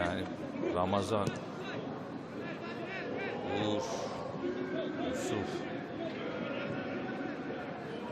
Yani Ramazan. Uğur. Yusuf.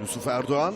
Yusuf Erdoğan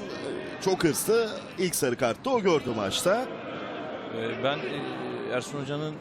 çok hırslı. İlk sarı kartı o gördü maçta. Ee, Ben e, Ersun Hoca'nın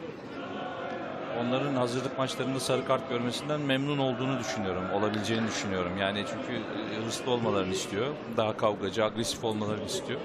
onların hazırlık maçlarında sarı kart görmesinden memnun olduğunu düşünüyorum. Olabileceğini düşünüyorum. Yani çünkü e, hırslı olmalarını istiyor. Daha kavgacı, agresif olmalarını istiyor.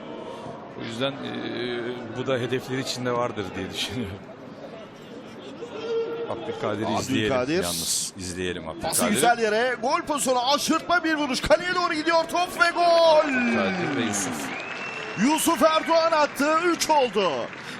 O yüzden e, bu da hedefleri içinde vardır diye düşünüyorum. Abdülkadir'i izleyelim Abdülkadir. yalnız. İzleyelim Pası Abdülkadir'i. güzel yere. Gol pozisyonu aşırtma bir vuruş. Kaleye doğru gidiyor top ve gol. Abdülkadir ve Yusuf. Yusuf Erdoğan attı. 3 oldu.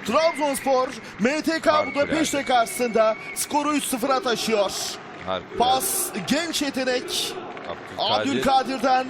Trabzonspor MTK. Budapeşte karşısında skoru 3-0'a taşıyor. Harikulade. Pas genç yetenek Abdülkadir. Abdülkadir'den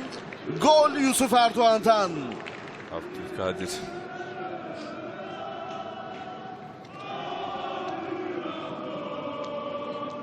gol Yusuf Erdoğan'dan. Abdülkadir.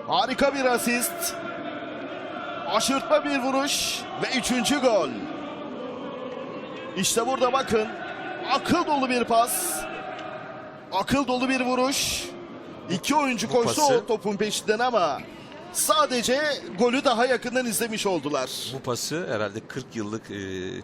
Harika bir asist. Aşırtma bir vuruş ve üçüncü gol. İşte burada bakın. Akıl dolu bir pas. Akıl dolu bir vuruş. İki oyuncu koştu o topun peşinden ama sadece golü daha yakından izlemiş oldular. Bu pası herhalde 40 yıllık e,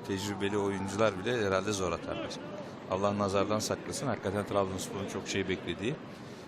tecrübeli oyuncular bile herhalde zor atarlar. Allah nazardan saklasın. Hakikaten Trabzonspor'un çok şey beklediği.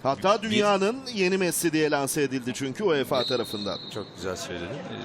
Hatta dünyanın yeni Messi diye lanse edildi çünkü UEFA tarafından. Çok güzel söyledin. E,